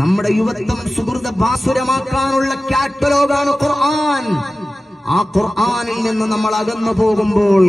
നമ്മുടെ യുവത്വം സുഹൃത ബാസുരമാക്കാനുള്ള കാറ്റലോഗാണ് ഖുർആൻ. ആ ഖുർആനിൽ നിന്ന് നമ്മൾ അകന്നു പോകുമ്പോൾ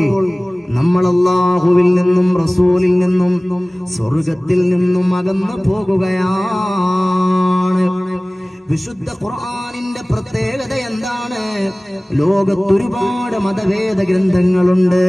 നമ്മൾ അള്ളാഹുവിൽ നിന്നും റസൂലിൽ നിന്നും സ്വർഗത്തിൽ നിന്നും അകന്നു പോകുകയാണ്. വിശുദ്ധ ഖുർആനിന്റെ പ്രത്യേകത എന്താണ്? ലോകത്തൊരുപാട് മതഭേദ ഗ്രന്ഥങ്ങളുണ്ട്.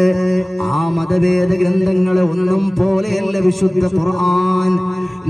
ആ മതഭേദ ഗ്രന്ഥങ്ങളെ ഒന്നും പോലെയല്ല വിശുദ്ധ ഖുർആൻ.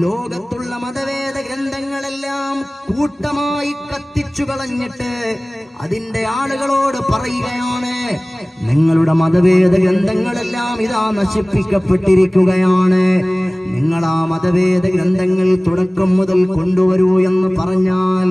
ലോകത്തുള്ള മതഭേദ ഗ്രന്ഥങ്ങളെല്ലാം കൂട്ടമായി കത്തിച്ചു കളഞ്ഞിട്ട് അതിന്റെ ആളുകളോട് പറയുകയാണ് നിങ്ങളുടെ മതവേദ ഗ്രന്ഥങ്ങളെല്ലാം ഇതാ നശിപ്പിക്കപ്പെട്ടിരിക്കുകയാണ്. നിങ്ങൾ ആ മതവേദ ഗ്രന്ഥങ്ങൾ തുടക്കം മുതൽ കൊണ്ടുവരൂ എന്ന് പറഞ്ഞാൽ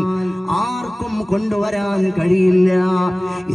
ആർക്കും കൊണ്ടുവരാൻ കഴിയില്ല.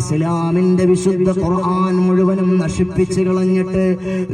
ഇസ്ലാമിന്റെ വിശുദ്ധ ഖുർആൻ മുഴുവനും നശിപ്പിച്ചു കളഞ്ഞിട്ട്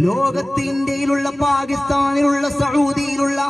ലോകത്ത് ഇന്ത്യയിലുള്ള പാകിസ്ഥാനിലുള്ള സൗദിയിലുള്ള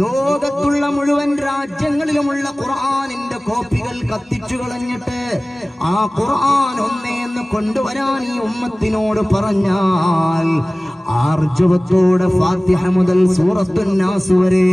ലോകത്തുള്ള മുഴുവൻ രാജ്യങ്ങളിലുമുള്ള ഖുർആനിന്റെ കോപ്പികൾ കത്തിച്ചു കളഞ്ഞിട്ട് ആ ഖുർആൻ ഒന്നേന്ന് കൊണ്ടുവരാൻ ഈ ഉമ്മത്തിനോട് പറഞ്ഞാൽ ആർജവത്തോടെ ഫാത്തിഹ മുതൽ സൂറത്തുന്നാസ് വരെ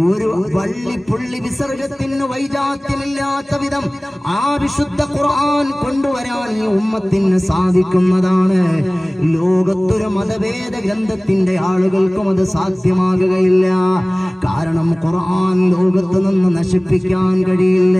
ഒരു വള്ളിപ്പുള്ളി വിസർഗത്തിന് വൈജാത്യമില്ലാത്ത വിധം ആ വിശുദ്ധ ഖുർആൻ കൊണ്ടുവരാൻ ഈ ഉമ്മത്തിന് സാധിക്കുന്നതാണ്. ലോകത്തൊരു മതഭേദ ഗ്രന്ഥത്തിന്റെ ആളുകൾക്കും അത് സാധ്യമാകുകയില്ല. കാരണം ഖുർആൻ ലോകത്ത് നിന്ന് നശിപ്പിക്കാൻ കഴിയില്ല.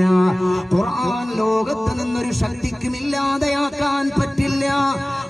ഖുർആൻ ലോകത്ത് നിന്നൊരു ശക്തിക്കും ഇല്ലാതെയാക്കാൻ പറ്റില്ല.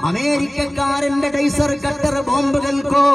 അമേരിക്കക്കാരന്റെ ഡൈസർ കട്ടർ ബോംബുകൾക്കോ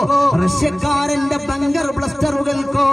റഷ്യക്കാരന്റെ ബങ്കർ ബ്ലസ്റ്ററുകൾക്കോ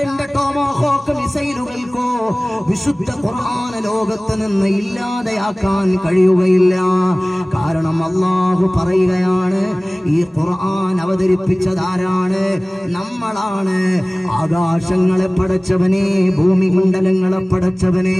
ചൈനക്കാരന്റെ ടോമോഹോക്ക് മിസൈലുകൾക്കോ വിശുദ്ധ ഖുർആന ലോകത്ത് നിന്ന് ഇല്ലാതെയാക്കാൻ കഴിയുകയില്ല. കാരണം അള്ളാഹു പറയുകയാണ് ഈ ഖുർആൻ അവതരിപ്പിച്ചതാരാണ് നമ്മളാണ്. ആകാശങ്ങളെ പടച്ചവനെ ഭൂമിമണ്ഡലങ്ങളെ പടച്ചവനെ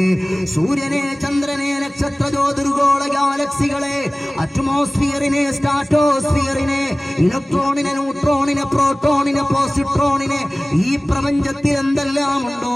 സൂര്യനെ ചന്ദ്രനെ നക്ഷത്ര ജ്യോതിർഗോള ഗാലക്സികളെ അറ്റ്മോസ്ഫിയറിനെ സ്റ്റാറ്റോസ്ഫിയറിനെ ഇലക്ട്രോണിനെ ന്യൂട്രോണിനെ പ്രോട്ടോണിനെ പോസിട്രോണിനെ ഈ പ്രപഞ്ചത്തിൽ എന്തെല്ലാം ഉണ്ടോ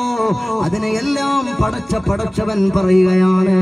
അതിനെയെല്ലാം പടച്ച പടച്ചവൻ പറയുകയാണ്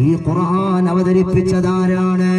ഈ ഖുർആൻ അവതരിപ്പിച്ചതാരാണ്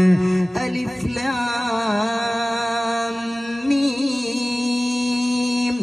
അലിഫ് ലാം മീം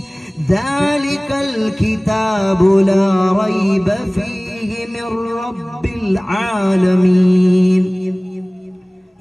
ذلك الكتاب لا ريب فيه من رب العالمين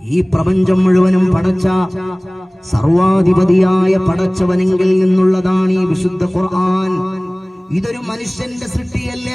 ഈ പ്രപഞ്ചം മുഴുവനും പടച്ച സർവാധിപതിയായ പടച്ചവനെങ്കിൽ നിന്നുള്ളതാണ് ഈ വിശുദ്ധ ഖുർആൻ ഇതൊരു മനുഷ്യന്റെ സൃഷ്ടിയല്ല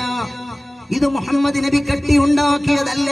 ഇത് മുഹമ്മദ് നബി കെട്ടി ഉണ്ടാക്കിയതല്ല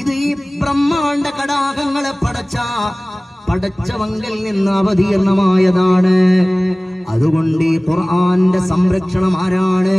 ഇത് ഈ ബ്രഹ്മാണ്ട കടാകങ്ങളെ പടച്ച പടച്ചവങ്കിൽ നിന്ന് അവതീർണമായതാണ്. അതുകൊണ്ട് ഈ ഖുർആന്റെ സംരക്ഷണം ആരാണ്?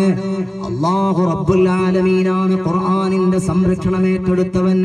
അള്ളാഹു റബ്ബുൽ ആലമീനാണ് ഖുർആനിന്റെ സംരക്ഷണം ഏറ്റെടുത്തവൻ.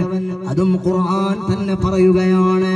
അതും ഖുർആൻ തന്നെ പറയുകയാണ്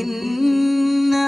ഇന്നാ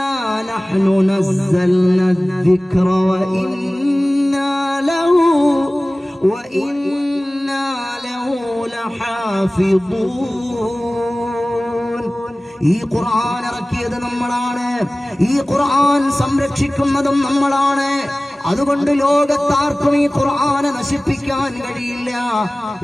ഈ ഖുർആൻ ഇറക്കിയത് നമ്മളാണ്. ഈ ഖുർആൻ സംരക്ഷിക്കുന്നതും നമ്മളാണ്. അതുകൊണ്ട് ലോകത്താർക്കും ഈ ഖുർആനെ നശിപ്പിക്കാൻ കഴിയില്ല.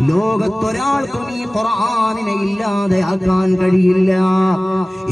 ലോകത്തൊരാൾക്കും ഈ ഖുർആനിനെ ഇല്ലാതെ ആക്കാൻ കഴിയില്ല.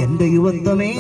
എന്റെ യുവത്വമേ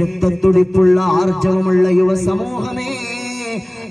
രക്തത്തുടിപ്പുള്ള ആർജവമുള്ള യുവസമൂഹമേ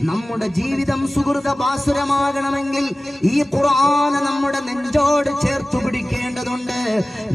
നമ്മുടെ ജീവിതം സുഹൃത ബാസുരമാകണമെങ്കിൽ ഈ ഖുർആന് നമ്മുടെ നെഞ്ചോട് ചേർത്തു പിടിക്കേണ്ടതുണ്ട്.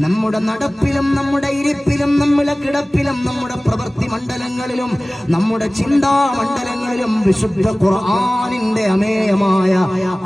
നമ്മുടെ നടപ്പിലും നമ്മുടെ ഇരിപ്പിലും നമ്മുടെ കിടപ്പിലും നമ്മുടെ പ്രവൃത്തി മണ്ഡലങ്ങളിലും നമ്മുടെ ചിന്താ മണ്ഡലങ്ങളിലും വിശുദ്ധ ഖുർആനിന്റെ അമേയമായ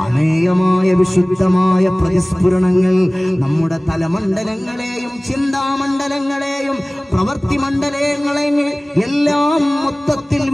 അമേയമായ വിശുദ്ധമായ പ്രതിസ്ഫുരണങ്ങൾ നമ്മുടെ തലമണ്ഡലങ്ങളെയും ചിന്താമണ്ഡലങ്ങളെയും പ്രവൃത്തി മണ്ഡലങ്ങളെയും എല്ലാം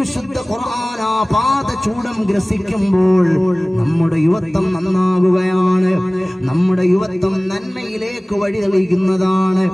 വിശുദ്ധ ഖുർആൻ ആ പാത ചൂടം ഗ്രസിക്കുമ്പോൾ നമ്മുടെ യുവത്വം നന്നാകുകയാണ്. നമ്മുടെ യുവത്വം നന്മയിലേക്ക് വഴി തെളിയിക്കുന്നതാണ്.